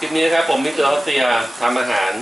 คลิปนี้นะครับผมมิสเตอร์ออสเซียทำอาหาร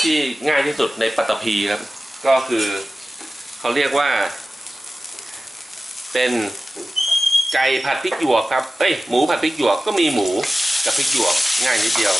ที่ง่ายที่สุดในปัตตภีครับ ก็คือเขาเรียกว่า เป็นไก่ผัดพริกหยวกครับเอ้ยหมูผัดพริกหยวกก็มีหมูกับพริกหยวกง่ายนิดเดียว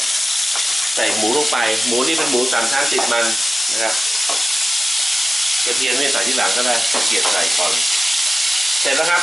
ใส่หมูลงไป หมูนี่เป็นหมูสามชั้นติดมันนะครับกระเทียมนี่ใส่ที่หลังก็ได้เกลียดใส่ก่อน เสร็จแล้วครับ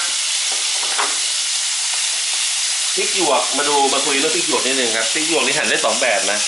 พริกหยวกมาดูมาคุยเรื่องพริกหยวกนิดนึงครับพริกหยวกนี่หั่นได้สองแบบนะ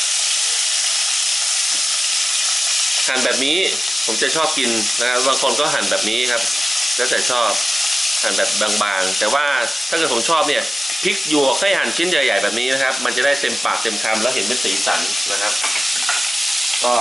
หั่นแบบนี้ผมจะชอบกินนะครับบางคนก็หั่นแบบนี้ครับแล้วแต่ชอบหั่นแบบบางๆ แต่ว่าถ้าเกิดผมชอบเนี่ยพริกหยวกให้หั่นชิ้นใหญ่ ๆ แบบนี้นะครับ มันจะได้เต็มปากเต็มคำแล้วเห็นเป็นสีสันนะครับ ก็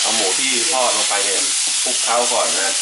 เอาหมูที่ทอดลงไปเนี่ยคลุกเคล้าก่อนนะ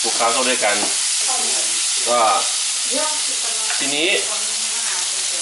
คลุกเคล้าเข้าด้วยกัน ก็ ทีนี้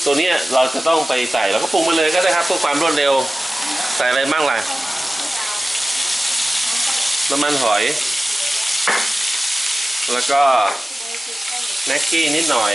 ตัวเนี้ยเราจะต้องไปใส่แล้วก็ปรุงไปเลยก็ได้ครับเพื่อความรวดเร็ว ใส่อะไรบ้างล่ะน้ำมันหอย แล้วก็แม็กกี้นิดหน่อย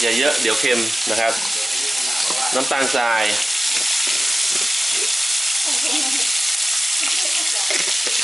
อย่าเยอะเดี๋ยวเค็มนะครับ น้ำตาลทราย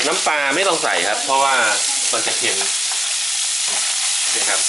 น้ำปลาไม่ต้องใส่ครับ เพราะว่ามันจะเค็ม นะครับ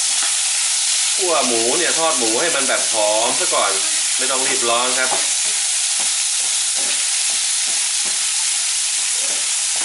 คั่วหมูเนี่ยทอดหมูให้มันแบบหอมซะก่อน ไม่ต้องรีบร้อนครับ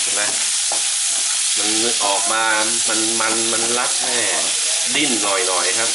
เห็นไหมมันออกมา มันมันมันรัดแน่ดิ้นหน่อยหน่อยครับ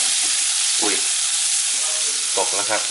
อุ้ยตกแล้วครับ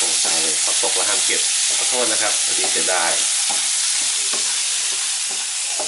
สงสัยเลยเขาตกแล้วห้ามเก็บขอโทษนะครับพอดีเสียดาย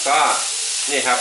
ก็นี่ครับ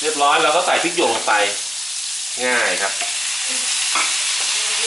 เรียบร้อยเราก็ใส่พริกหยวกลงไป ง่ายครับ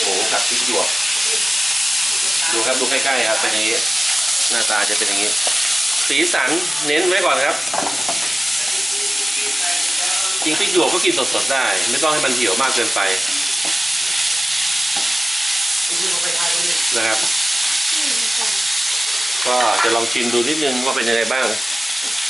หมูกับพริกหยวก ดูครับดูใกล้ๆครับเป็นอย่างนี้หน้าตาจะเป็นอย่างนี้ สีสันเน้นไว้ก่อนครับจริงพริกหยวกก็กินสดๆได้ ไม่ต้องให้มันเหี่ยวมากเกินไปนะครับ ก็จะลองชิมดูนิดนึงว่าเป็นยังไงบ้าง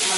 อร่อ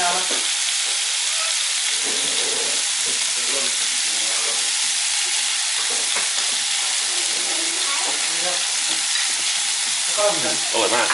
ยมาก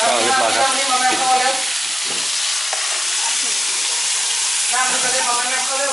ก็เรียบร้อยครับนี่มาแม่พ่อแล้วน้ำมันจะได้มาแม่พ่อเร็ว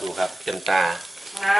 ดูครับเต็มตาเอา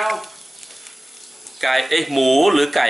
ไก่เอ๊ะหมูหรือไก่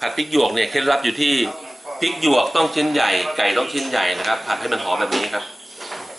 ผัดพริกหยวกเนี่ยเคล็ดลับอยู่ที่พริกหยวกต้องชิ้นใหญ่ไก่ต้องชิ้นใหญ่นะครับ ผัดให้มันหอมแบบนี้ครับ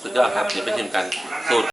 สุดยอดครับเดี๋ยวไปชิมกันสูตร